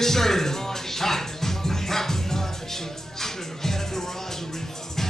his shirt. Ha. Ha.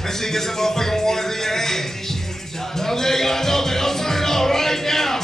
Make sure you get some motherfucking waters in your hand. Now let y'all know, man. Don't turn it on right now.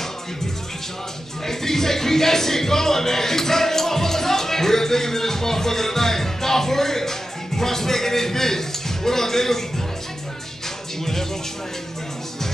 Hey, DJ, keep that shit going, man. Keep turning them motherfuckers up, man. Real niggas in this motherfucker tonight. Nah, for real. Prospecting this bitch. What up, nigga? Yeah,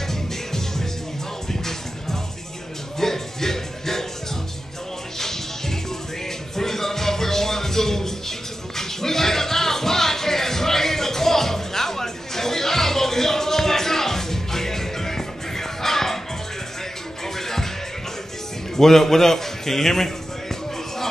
What up? What up? Can you hear me?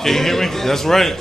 Can you hear me? That's right.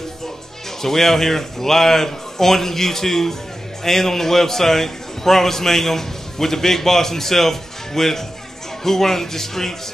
So we out here live on YouTube and on the website. Promise Mangum with the big boss himself. With who runs the streets.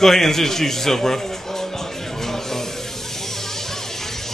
Go ahead and introduce yourself, bro.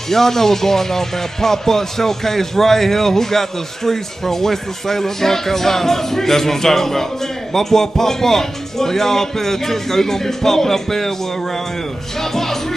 Y'all know what's going on, man. Pop up showcase right here. Who got the streets from Winston-Salem, North Carolina? That's what I'm talking about. My boy Pop Up. So y'all pay attention. 'cause we gonna be popping up everywhere around here.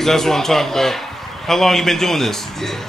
That's what I'm talking about. How long you been doing this?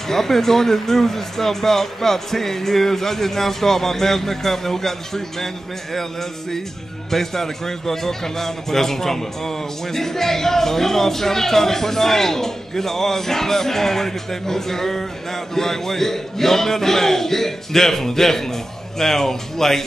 I've been doing this music stuff about about ten years. I just now started my management company. Who got the street management LLC, based out of Greensboro, North Carolina. But That's I'm what I'm from talking uh, Winston. So you know what I'm saying. I'm trying to put on, get the artist a platform where they get their music heard now the right way. No middleman. Definitely, definitely. Now, like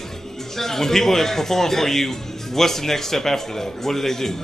when people perform for you, what's the next step after that? What do they do?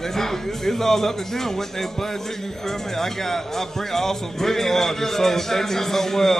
It's- it's all up to them with they budget. You feel me? I got, I bring, I also bring artists. So if they need somewhere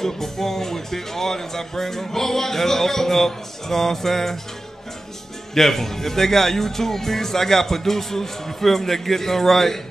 to perform with big artists, I bring them. That'll open up. You know what I'm saying? Definitely. If they got YouTube beats, I got producers. You feel me? They getting them right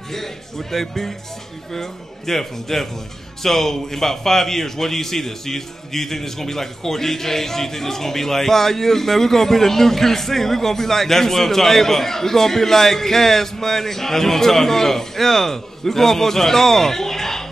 with their beats. You feel me? Definitely, definitely. So, in about five years, where do you see this? Do you do you think this is going to be like a core DJs? Do you think this is going to be like? Five years, man, we're gonna be the new QC. We're gonna be like That's QC what I'm the talking label. about. We're gonna be like Cash Money. That's You what I'm talking about. Yeah, we're That's going for the star.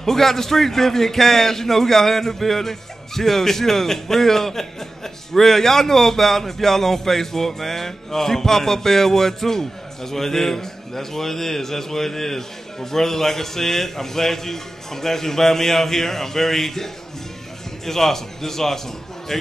Who got the streets, Vivian Cash? You know, we got her in the building. She a, she a real, real. Y'all know about her if y'all on Facebook, man. Oh, she pop man. up everywhere too. That's what it is. That's what it is. That's what it is. Well, brother, like I said, I'm glad you. I'm glad you invited me out here. I'm very. It's awesome. This is awesome.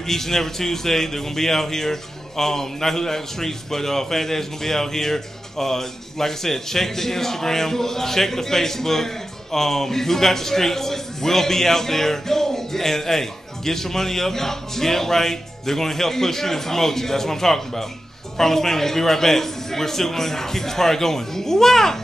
Each and every Tuesday, they're gonna be out here. Um, not who out in the streets, but uh, Fat Dad's gonna be out here. Uh, like I said, check the Instagram, check the Facebook. Um, who got the streets will be out there. And hey, get your money up, get it right. They're gonna help push you and promote you. That's what I'm talking about. Promise man, we'll be right back. We're still gonna keep this party going. Wow!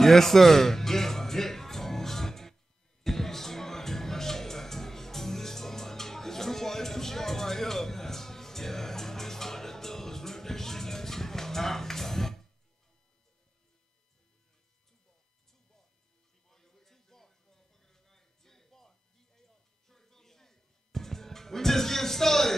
Yes, sir.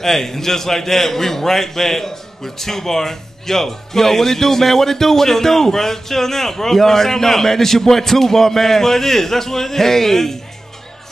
Hey, and just like that, we right back with two bar. Yo, Yo, what it do, man? What it do? What Chill it now, do? bro. Chill now, bro. You already know, out. man. This your boy Tubar, That's man. That's what it is. That's what it is. Hey. man.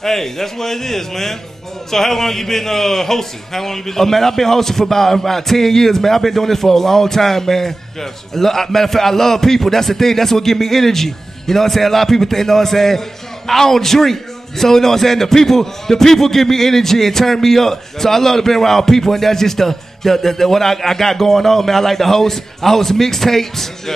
Hey, that's what it is, man. So how long you been uh, hosting? How long you been Oh doing? man, I've been hosting for about about ten years, man. I've been doing this for a long time, man. Gotcha. I lo- I- matter of fact, I love people. That's the thing. That's what give me energy. You know what I'm saying? A lot of people think, you know what I'm saying? I don't drink. So you know what I'm saying? The people, the people give me energy and turn me up. So I love to be around people, and that's just the, the, the, the what I, I got going on, man. I like to host. I host mixtapes.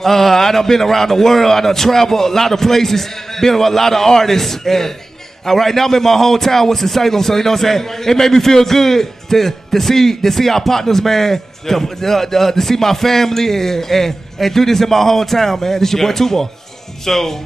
Uh, I done been around the world. I done traveled a lot of places. Been with a lot of artists, and uh, right now I'm in my hometown, Winston Salem. So you know what I'm saying? It made me feel good to to see to see our partners, man. To, uh, to see my family and, and and do this in my hometown, man. This your Yeah. boy Tubar. So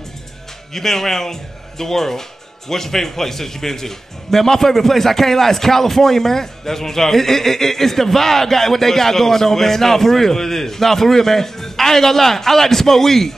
you've been around the world. What's your favorite place that you've been to? Man, my favorite place, I can't lie, is California, man. That's what I'm talking It, it, it, it's the vibe, got what they West got Coast, going on, West man. Nah, for real. Nah, for real, man. I ain't gonna lie, I like to smoke weed.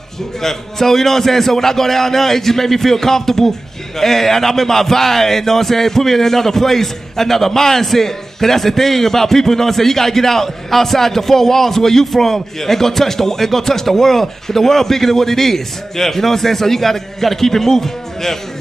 So you know what I'm saying. So when I go down there, it just made me feel comfortable, and, and I'm in my vibe. And you know what I'm saying. Put me in another place, another mindset. Cause that's the thing about people. You know what I'm saying. You gotta get out outside the four walls where you from Yeah. and go touch the and go touch the world. Cause the world bigger than what it is. Yeah. You know what I'm saying. So you gotta gotta keep it moving. Definitely.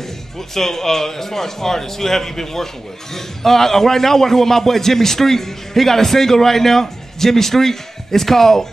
So uh, as far as artists, who have you been working with? Uh, right now, I'm working with my boy Jimmy Street. He got a single right now, Jimmy Street. It's called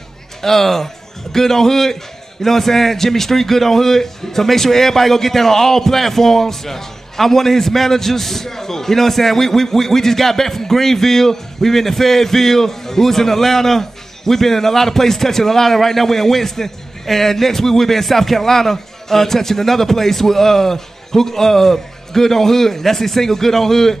uh, "Good on Hood." You know what I'm saying? Jimmy Street, good on hood. So make sure everybody go get that on all platforms. Gotcha. I'm one of his managers. Cool. You know what I'm saying? We, we, we, we just got back from Greenville. We've been to Fayetteville. We was in Atlanta. We've been in a lot of places touching a lot of right now we're in Winston. And next week we'll be in South Carolina uh, touching another place with uh who uh Good on Hood. That's his single Good on Hood.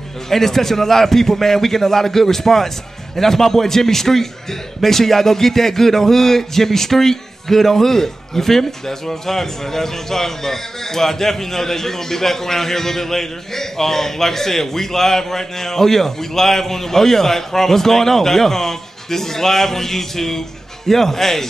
And it's touching a lot of people, man. We getting a lot of good response. And that's my boy Jimmy Street. Make sure y'all go get that Good on Hood. Jimmy Street, Good on Hood. You feel me? That's what I'm talking about. That's what I'm talking about. Well, I definitely know that you're gonna be back around here a little bit later. Um, like I said, we live right now. Oh, yeah. We live on the website. Oh, yeah. What's going on? Yeah. This is live on YouTube. Yeah. Hey,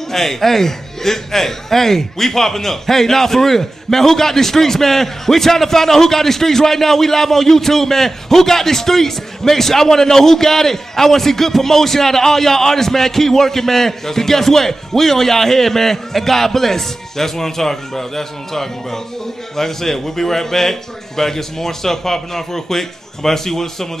hey, Hey. this, hey, Hey. we popping up. Hey, nah, That's for real. Man, who got the streets, man? We trying to find out who got the streets right now. We live on YouTube, man. Who got the streets? Make sure I want to know who got it. I want to see good promotion out of all y'all artists, man. Keep working, man. That's Cause guess what? We on y'all head, man. And God bless. That's what I'm talking about. That's what I'm talking about. Like I said, we'll be right back. We're about to get some more stuff popping off real quick. I'm about to see what some of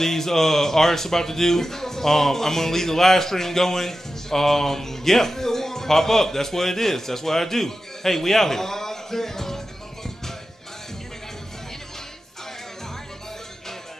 these uh, artists about to do. Um, I'm gonna leave the live stream going. Um, yeah, pop up. That's what it is. That's what I do. Hey, we out here.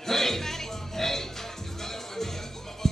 Hey, hey.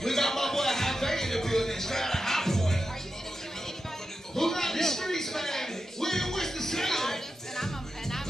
We got my boy Have in the building, straight out of High Point. Who got the streets, man? We in Winston-Salem.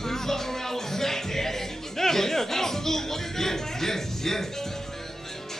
We fucking around with Fat Daddy. Yeah, yeah, come on. Absolute, what it is? Yes, yes.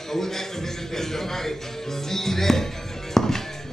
So we got them in the building tonight. See that.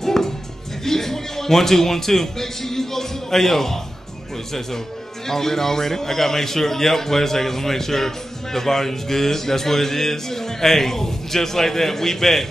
If you 21, One two one two. make sure you go to the Hey yo, what you say so? Already, already. I gotta make sure. Yep. Wait a second. Let me make sure the volume's good. That's what it is. Hey, just like that, we back.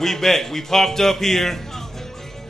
We back. We popped up here.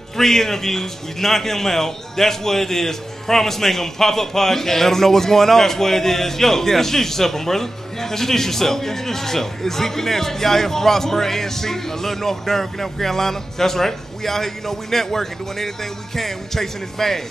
Three interviews. We knocking them out. That's what it is. Promise Mangum pop up podcast. Let them know what's going on. That's what it is. Yo, Yeah. introduce yourself, my brother. Introduce yourself. Introduce yourself. It's Z Finesse. We out here from Roxboro, NC, a little north of Durham, North Carolina. That's right. We out here, you know, we networking, doing anything we can. We chasing this bag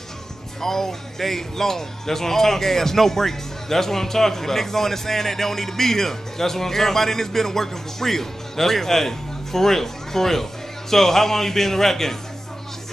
all day long. That's what I'm all talking gas, no breaks. That's what I'm talking If about. niggas don't understand that, they don't need to be here. That's what I'm Everybody talking Everybody in this building working for real. That's, real. hey, for real, for real. So, how long you been in the rap game?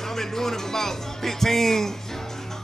I've been doing it for about 15,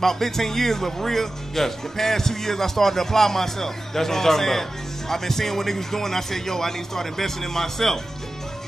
about 15 years, but for real, Yes. the past two years I started to apply myself. That's You what I'm talking saying? I've been seeing what niggas doing. I said, yo, I need to start investing in myself.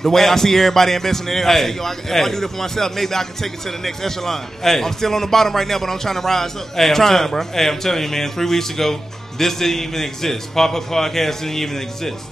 The way Hey. I see everybody investing in it, I Hey. say, yo, I, if Hey. I do that for myself, maybe I can take it to the next echelon. Hey. I'm still on the bottom right now, but I'm trying to rise up. Hey, I'm, I'm, trying, bro. Hey, I'm telling you, man. Three weeks ago, this didn't even exist. Pop up podcast didn't even exist.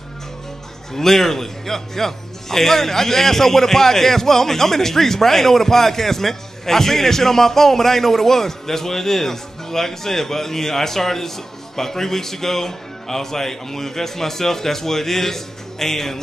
Literally. Yeah, yeah. I'm learning. I just asked her what a podcast was. I'm, I'm in the streets, bro. I ain't know what a podcast meant. Hey, I you- seen that shit you- on my phone, but I ain't know what it was. That's what it is. Like I said, but I mean, I started this about three weeks ago. I was like, I'm going to invest in myself. That's what it is. And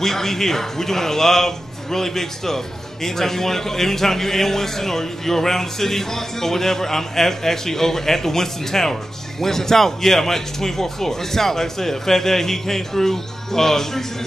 we we here. We're doing a lot of really big stuff. Anytime you want to, anytime you're in Winston or you're around the city or whatever, I'm a- actually over at the Winston Towers. Winston Tower. Yeah, I'm at the 24th floor. What's up? Like I said, Fat Dad, he came through uh,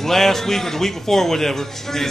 last week or the week before or whatever. And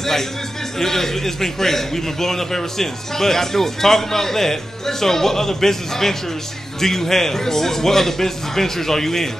like, it, it's, it's been crazy. We've been blowing up ever since. But Gotta do it. talk about that. So, what other business ventures do you have? Or what- other business ventures are you in?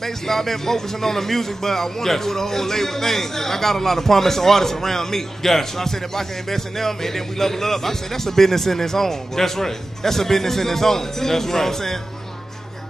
Basically, I've been focusing on the music, but I want Gotcha. to do the whole label thing. I got a lot of promising artists around me. Gotcha. So I said, if I can invest in them and then we level up, I said, that's a business in its own, bro. That's right. That's a business in its own. That's you right. I'm saying?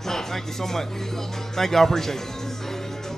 Thank you so much. Thank you. I appreciate it.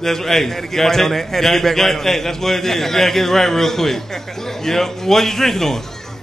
That's hey. Had to get right take- on that. Had to gotta- get back gotta- right on Hey, that. that's what it is. You gotta get it right real quick. Yeah. What are you drinking on?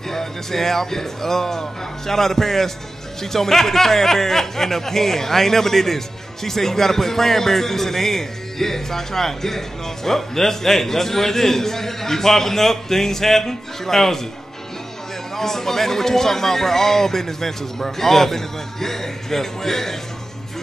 Uh, just saying, I- uh, shout out to Paris. She told me to put the cranberry in the hen. I ain't never did this. She said you got to put cranberry juice in the hen. So I tried. it. You know what I'm saying? Well, that's hey, that's what it is. You popping up, things happen. She like How's it? Yeah, but all, but back what you talking about, bro. All business ventures, bro. All Definitely. business ventures. Definitely.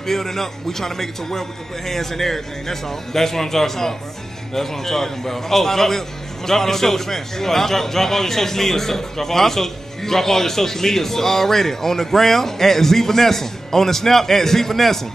Building up. We trying to make it to where we can put hands in everything. That's all. That's what I'm talking all, about. bro. That's what I'm talking about. I'm Oh, drop, on with- I'm drop your social. like, drop, drop all your social media stuff. Drop all Huh? your so, drop all your social media stuff. Already on the ground at Z Vanessa. On the snap at Z Vanessa.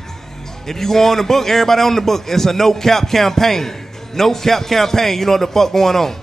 If you go on the book, everybody on the book, it's a no cap campaign. No cap campaign. You know what the fuck going on.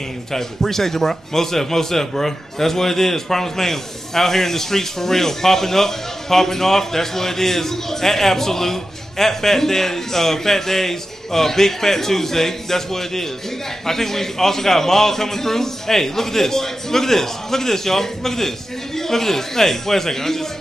Even type it. Appreciate you, bro. Most F, most F, bro. That's what it is. Promise man, out here in the streets for real, popping up, popping off. That's what it is. At Absolute, at Fat Daddy, uh, Fat Days, uh, Big Fat Tuesday. That's what it is. I think we also got a mall coming through. Hey, look at this. Look at this. Look at this, y'all. Look at this. Look at this. Hey, wait a second. I just.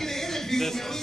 This.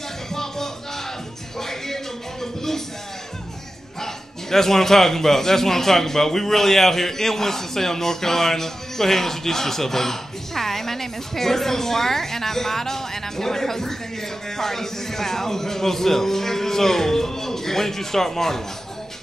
That's what I'm talking about. That's what I'm talking about. We really out here in Winston-Salem, North Carolina. Go ahead and introduce yourself, baby. Hi, my name is Paris Moore, and I'm model, and I'm doing hosting parties as well. Definitely. So, when did you start modeling?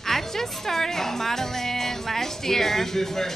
I just started modeling last year.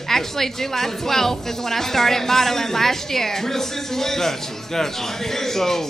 Actually, July 12th is when I started modeling last year. Gotcha, gotcha. So,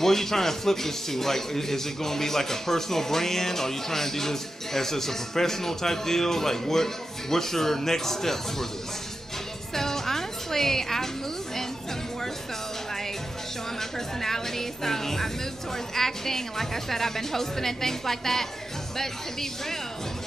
what are you trying to flip this to? Like, is it going to be like a personal brand? Or are you trying to do this as just a professional type deal? Like, what what's your next steps for this? So honestly, I've moved into more so like showing my personality. So mm-hmm. I moved towards acting, and like I said, I've been hosting and things like that. But to be real,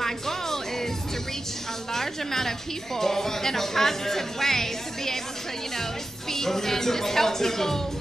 my goal is to reach a large amount of people in a positive way to be able to, you know, speak and just help people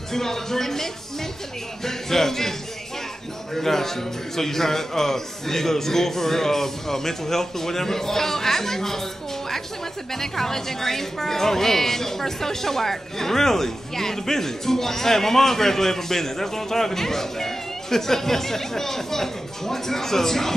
men- mentally. Gotcha. yeah. Gotcha. So you trying to uh, you go to school for uh, uh, mental health or whatever? So I went to school. Actually, went to Bennett College in Greensboro Oh, really? and for social work. Really? You Yeah. went to Bennett? Hey, my mom graduated from Bennett. That's what I'm talking about. So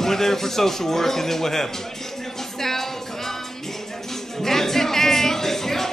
went there for social work, and then what happened? So, um, after that,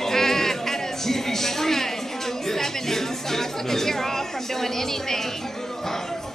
I had a, son seven now, so I took a year off from doing anything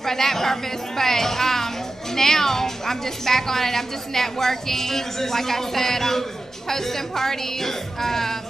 for that purpose. But um, now I'm just back on it. I'm just networking. Like I said, I'm hosting parties, um,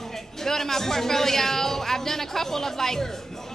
building my portfolio. I've done a couple of like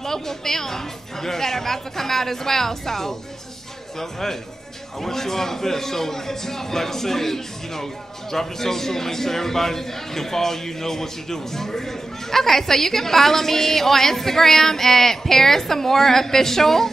local films that are about to come out as well. So. So hey, I wish you all the best. So, like I said, you know, drop your social, make sure everybody can follow you, know what you're doing. Okay, so you can follow me on Instagram at Paris Amore Official.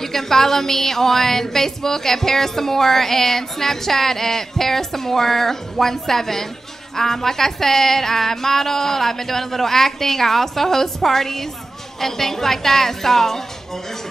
You can follow me on Facebook at Paris Amore and Snapchat at Paris Amore 17. Um, like I said, I model. I've been doing a little acting. I also host parties and things like that. So That's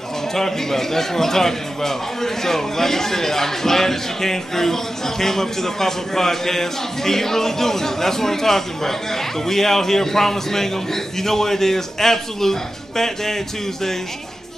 what I'm talking about. That's what I'm talking about. So, like I said, I'm glad that she came through. Came up to the Pop Up Podcast, and you're really doing it. That's what I'm talking about. So we out here, Promise Mangum. You know what it is? Absolute Fat Dad Tuesdays.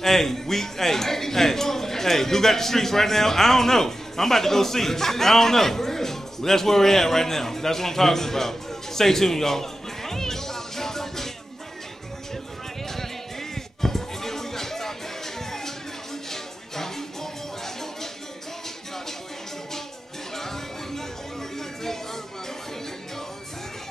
Hey, we, hey, hey, hey. Who got the streets right now? I don't know. I'm about to go see. I don't know. But that's where we're at right now. That's what I'm talking about. Stay tuned, y'all.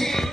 Shit.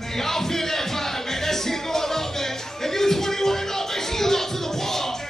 Man, y'all feel that vibe, man. That shit going on, man. If you 21 and up, make sure you go to the bar.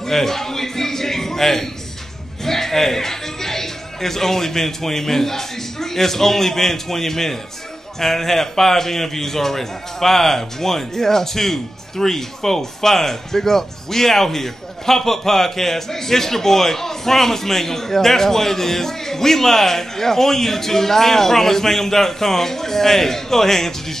We Hey. rockin' with DJ Hey. Freeze. Hey. At the gate. It's only been 20 minutes. It's only been 20 minutes. And I have five interviews already. Five. One, Yeah. two, three, four, five. Big up. We out here. Pop Up Podcast. It's your boy, Promise Mangum. Yeah, That's yeah. what it is. We live Yeah. on YouTube Live, and PromiseMangum.com. Hey, go ahead and introduce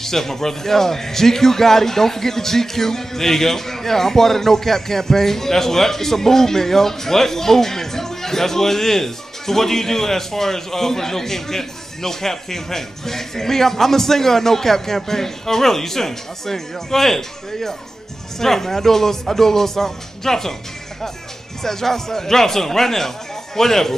yourself, my brother. Yeah, GQ Gotti. Don't forget the GQ. There you go. Yeah, I'm part of the No Cap campaign. That's what? It's a movement, yo. What? Movement. That's what it is. So what do you do as far as uh, for the No Cap, no Cap campaign? Me, I'm, I'm a singer of No Cap campaign. Oh, really? You sing? I sing, yo. Go ahead. Yeah, yeah. Sing, Drop. man. I do a little. I do a little something. Drop something. He said, drop something. Drop something right now. Whatever.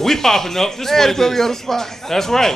We popping up. This is what it on is. the spot. That's right.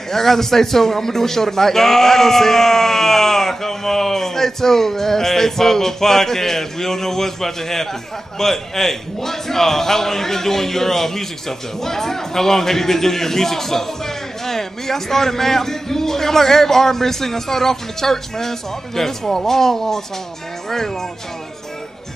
Y'all got to stay tuned. I'm gonna do a show tonight. Y'all, y'all gonna see Ah, come on. Stay tuned, man. Hey, stay tuned. Pop Up Podcast. We don't know what's about to happen. But, hey, uh, how long you been doing your uh, music stuff, though? How long have you been doing your music stuff? Man, me, I started, man. I'm, I think I'm like every R&B singer. I started off in the church, man. So I've been doing this for a long, long time, man. Very long time. So.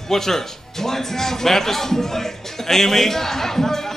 What church? Baptist? AME?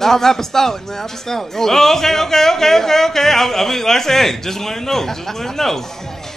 I'm apostolic, man. Apostolic. Oh, okay, okay, okay, okay, okay. I, I mean, like I said, hey, just want to know. Just want to know.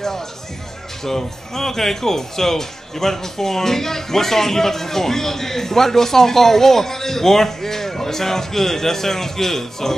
Yeah. So, okay, cool. So, you're about to perform. What song you about to perform? We about to do a song called War. War? Yeah. That sounds good. That sounds good. So,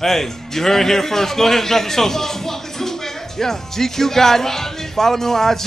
Hey, you heard it here first. Go ahead and drop the socials. Yeah, GQ Gotti. Follow me on IG.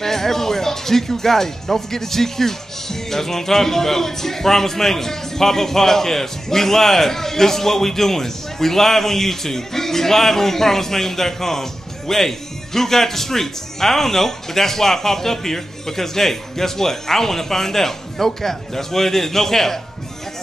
Man, everywhere. GQ Gotti. Don't forget the GQ. That's what I'm talking about. Promise Mangum, Pop Up Podcast. We live. This is what we doing. We live on YouTube. We live on PromiseMangum.com. Wait, who got the streets? I don't know, but that's why I popped up here because hey, guess what? I want to find out. No cap. That's what it is. No cap.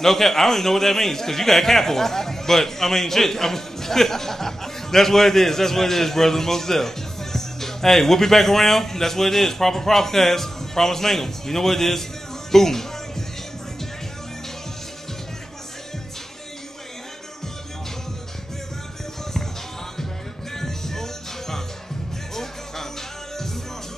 No cap. I don't even know what that means because you got a cap on. But I mean, shit. that's what it is. That's what it is, brother. Most deaf. Hey, we'll be back around. That's what it is. Pop Up Podcast. Promise Mangum. You know what it is. Boom.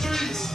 Streets?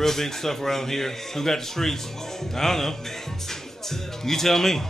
Real big stuff around here. Who got the streets? I don't know. You tell me.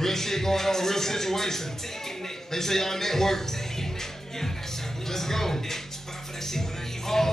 Real shit going on, real situation. Make sure y'all network.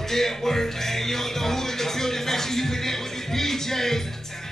All network, man. You don't know who in the building. Make sure you connect with the DJ.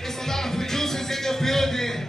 It's a lot of producers in the building.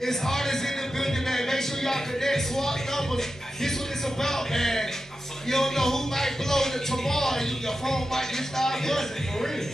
It's artists in the building, man. Make sure y'all connect, swap numbers. This what it's about, man. You don't know who might blow the tomorrow. You, your phone might just start buzzing, for real.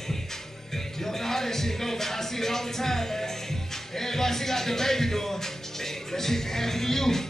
You don't know how that shit go, man. I see it all the time, man. Everybody see got the baby doing. That shit can happen to you.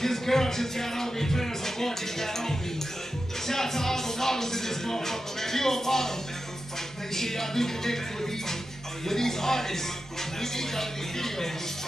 This girl just got on me, Paris Lamont just got on me. Shout out to all the models in this motherfucker, man. You a model. Make sure y'all do connect with these with these artists. We need y'all to get videos.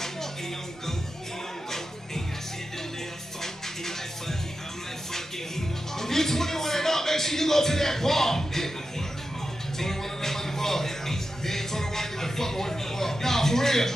If you 21 and up, make sure you go to that bar. 21 of them on the. He ain't 21, get the fuck away the ball. Nah, for real.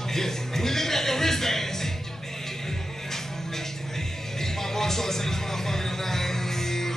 We looking at the wristbands. My boy shorts in this motherfucker tonight.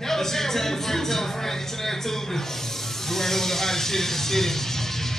Yeah. Was Listen, tell a friend, tell a friend, each and every Tuesday. We right here with the hottest shit in the city.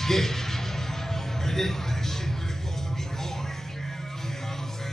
Yeah. Yeah.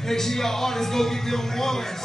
Make sure y'all artists go get them ones.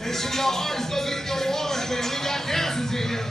Make sure y'all artists go get them ones, man. We got dancers in here.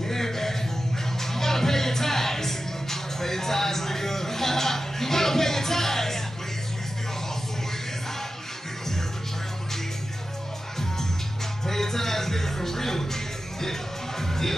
Yeah, man. You gotta pay your tithes. Pay your ties, nigga. you gotta pay your tithes. Your nigga, for real. Yeah. Yeah.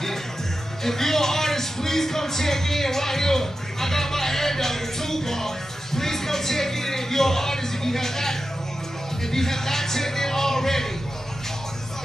Yeah. If you're an artist, please come check in right here. I got my hair done with two bar. Please come check in if you're an artist if you have not if you have not checked in already.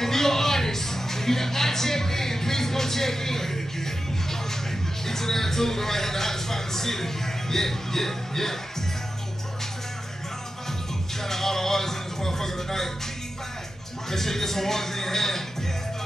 If you're an artist, if you have not checked in, please come check in. Each and every Tuesday right here, the hottest spot in the city. Yeah, yeah, yeah. Shout out all the artists in this motherfucker tonight. Make sure you get some ones in your hand.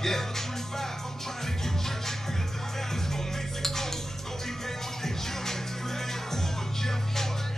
Yeah.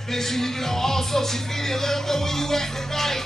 Make sure you get on all social media. Let them know where you at tonight.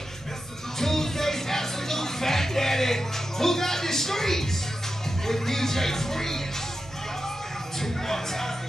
Tuesday's Absolute Fat Daddy. Who got the streets? With DJ Freeze. Two more times.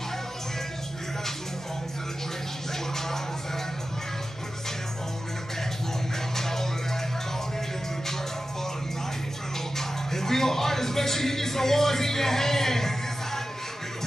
Make sure you get some ones in your hand.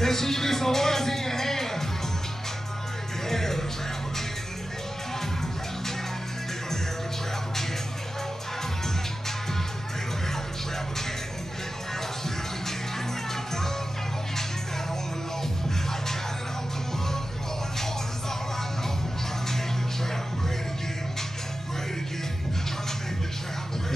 Make sure you get some ones in your hand.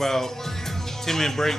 About 10 minute break.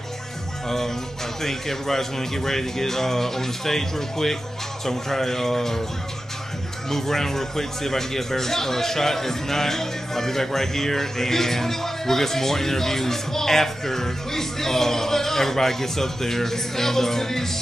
Um, I think everybody's gonna get ready to get uh, on the stage real quick. So I'm gonna try to uh, move around real quick, see if I can get a better uh, shot. If not, I'll be back right here and we'll get some more interviews after uh, everybody gets up there and um,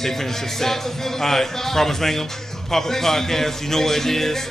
they finish their set. All right, Promise Mangum, Pop Up Podcast. You know what it is.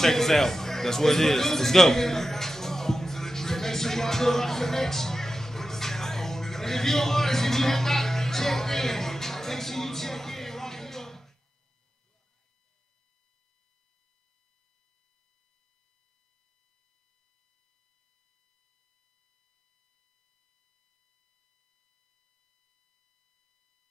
Check us out. That's what it is. Let's go. If an artist, if you have